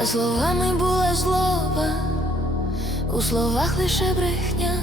За словами була злоба, у словах лише брехня,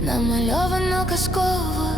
намальовано казково,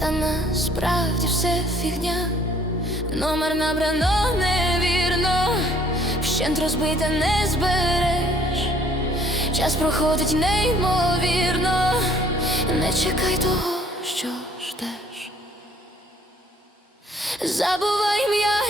та насправді все фігня, номер набрано невірно, вщент розбите не збереш, час проходить неймовірно, не чекай того, що ждеш. Забувай номер,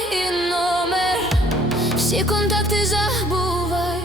всі контакти забувай,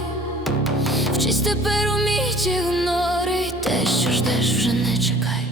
вчись тепер уміть ігнори, те, що ждеш, вже не чекай.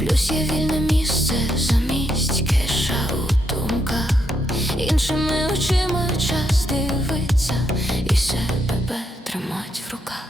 Плюс є вільне місце замість кеша у думках, іншими очима час дивиться і себе тримать в руках.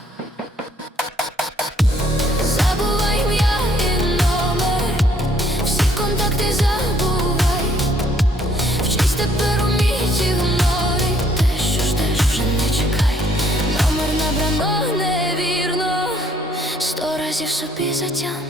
Собі затям.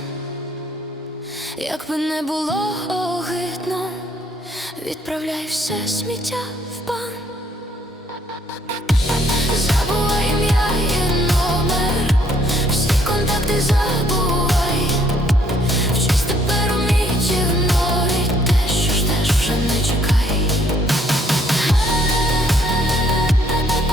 Якби не було огидно, відправляй все сміття в бан.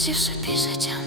Разів собі затям.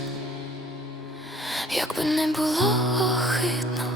Якби не було охидно,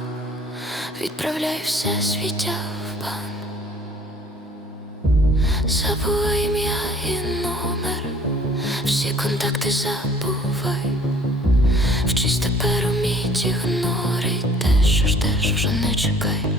відправляй все свіття в бан. Забувай ім'я і номер, всі контакти забувай. Вчись тепер уміть ігнорить те, що ждеш, вже не чекай.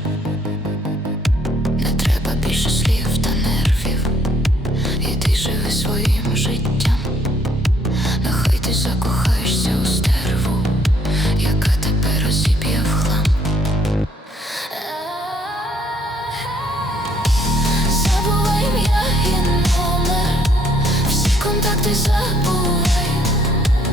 ти закохаєшся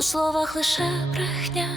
у словах лише брехня,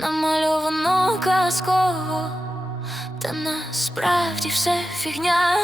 намальовано казково, та насправді все фігня,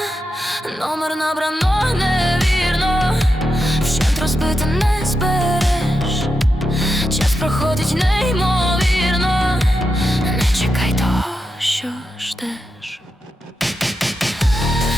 номер набрано невірно, вщент розбити не збереш, час проходить неймовірно, не чекай того, що ждеш.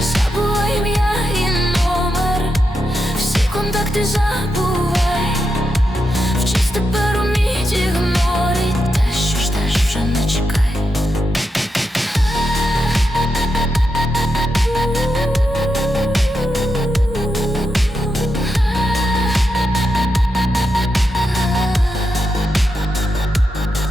Забула ім'я і номер, всі контакти забула.